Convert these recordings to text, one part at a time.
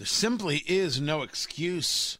There simply is no excuse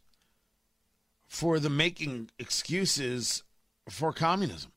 for the making excuses for communism.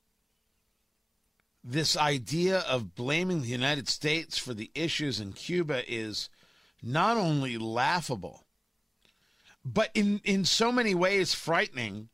This idea of blaming the United States for the issues in Cuba is not only laughable, but in, in so many ways frightening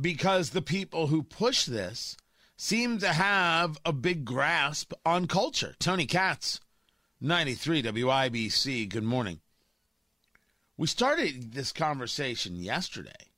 because the people who push this seem to have a big grasp on culture. Tony Katz, 93 WIBC, good morning. We started this conversation yesterday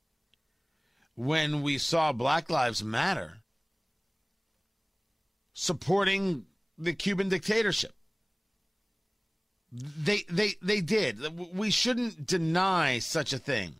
when we saw Black Lives Matter supporting the Cuban dictatorship. They they they did. We shouldn't deny such a thing.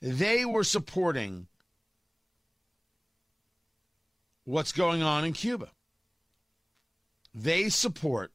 They were supporting what's going on in Cuba. They support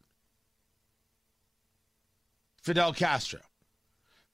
Fidel Castro,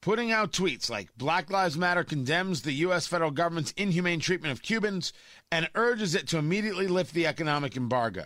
putting out tweets like Black Lives Matter condemns the U.S. federal government's inhumane treatment of Cubans and urges it to immediately lift the economic embargo.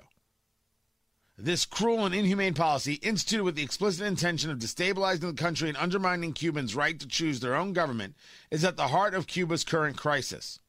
This cruel and inhumane policy, instituted with the explicit intention of destabilizing the country and undermining Cubans' right to choose their own government, is at the heart of Cuba's current crisis.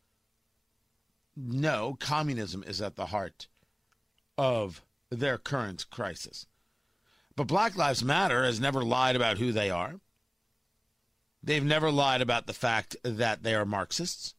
No, communism is at the heart of their current crisis. But Black Lives Matter has never lied about who they are. They've never lied about the fact that they are Marxists.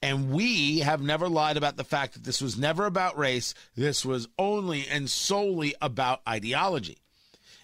And we have never lied about the fact that this was never about race. This was only and solely about ideology.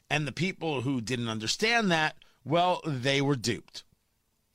And the people who didn't understand that, well, they were duped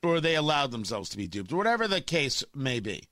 or they allowed themselves to be duped, or whatever the case may be.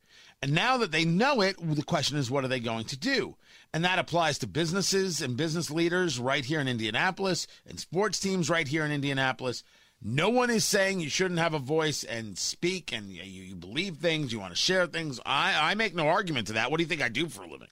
And now that they know it, the question is, what are they going to do? And that applies to businesses and business leaders right here in Indianapolis and sports teams right here in Indianapolis. No one is saying you shouldn't have a voice and speak and you, you believe things, you want to share things. I, I make no argument to that. What do you think I do for a living?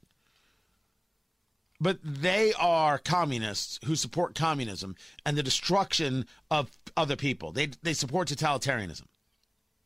But they are communists who support communism and the destruction of other people. They, they support totalitarianism.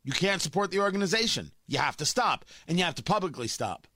You can't support the organization. You have to stop, and you have to publicly stop.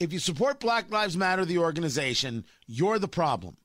If you support Black Lives Matter, the organization, you're the problem.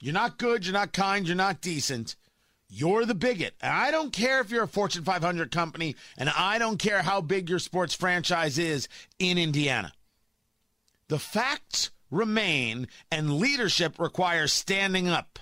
You're not good, you're not kind, you're not decent. You're the bigot. I don't care if you're a Fortune 500 company, and I don't care how big your sports franchise is in Indiana. The facts remain, and leadership requires standing up.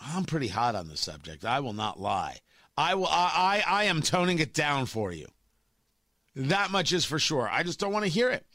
I'm pretty hot on the subject. I will not lie. I will. I, I, I am toning it down for you. That much is for sure. I just don't want to hear it.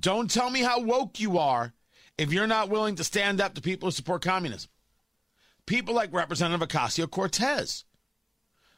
Don't tell me how woke you are if you're not willing to stand up to people who support communism. People like Representative Ocasio Cortez,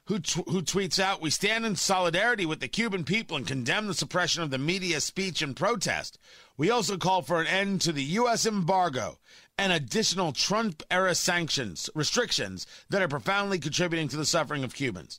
who, t- who tweets out, We stand in solidarity with the Cuban people and condemn the suppression of the media, speech, and protest. We also call for an end to the U.S. embargo and additional Trump era sanctions, restrictions that are profoundly contributing to the suffering of Cubans.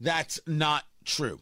That's not true.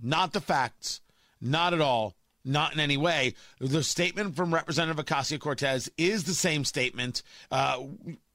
Not the facts, not at all, not in any way. The statement from Representative Ocasio Cortez is the same statement uh,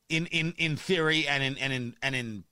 in, in, in theory and in, and, in, and in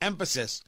emphasis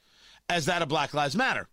as that of Black Lives Matter.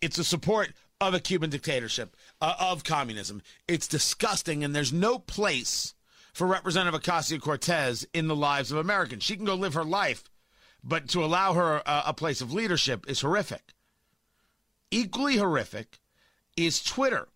It's a support of a Cuban dictatorship, uh, of communism. It's disgusting, and there's no place for Representative Ocasio Cortez in the lives of Americans. She can go live her life, but to allow her a, a place of leadership is horrific. Equally horrific is Twitter.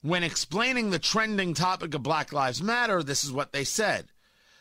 When explaining the trending topic of Black Lives Matter, this is what they said.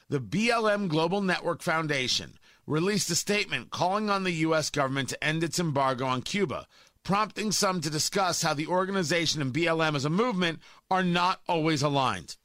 The BLM Global Network Foundation released a statement calling on the U.S. government to end its embargo on Cuba, prompting some to discuss how the organization and BLM as a movement are not always aligned.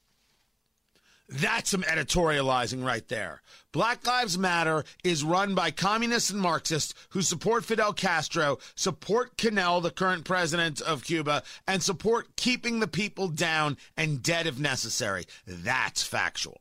That's some editorializing right there. Black Lives Matter is run by communists and Marxists who support Fidel Castro, support Canel, the current president of Cuba, and support keeping the people down and dead if necessary. That's factual.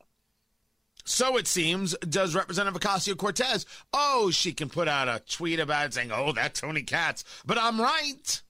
So it seems, does Representative Ocasio Cortez. Oh, she can put out a tweet about it saying, oh, that's Tony Katz, but I'm right.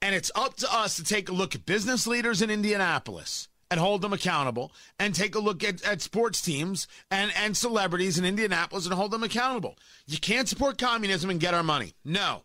And it's up to us to take a look at business leaders in Indianapolis and hold them accountable and take a look at, at sports teams and, and celebrities in Indianapolis and hold them accountable. You can't support communism and get our money. No.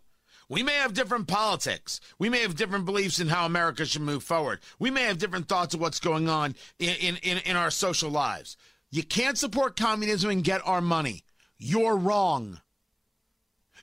We may have different politics. We may have different beliefs in how America should move forward. We may have different thoughts of what's going on in, in, in, our social lives. You can't support communism and get our money. You're wrong.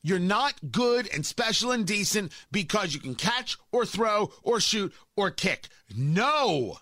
You're not good and special and decent because you can catch or throw or shoot or kick. No.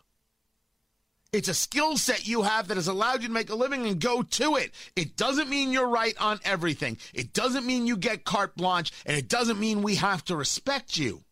It's a skill set you have that has allowed you to make a living and go to it. It doesn't mean you're right on everything. It doesn't mean you get carte blanche, and it doesn't mean we have to respect you.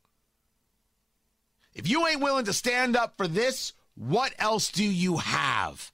If you ain't willing to stand up for this, what else do you have?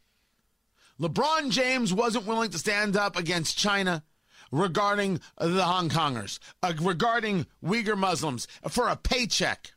LeBron James wasn't willing to stand up against China regarding the Hong Kongers, uh, regarding Uyghur Muslims for a paycheck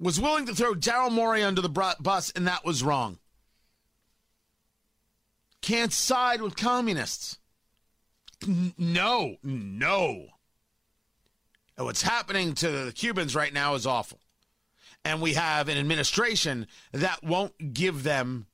was willing to throw Daryl Morey under the bus, and that was wrong. Can't side with communists. no, no. And what's happening to the Cubans right now is awful. And we have an administration that won't give them,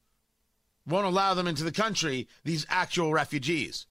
won't allow them into the country, these actual refugees.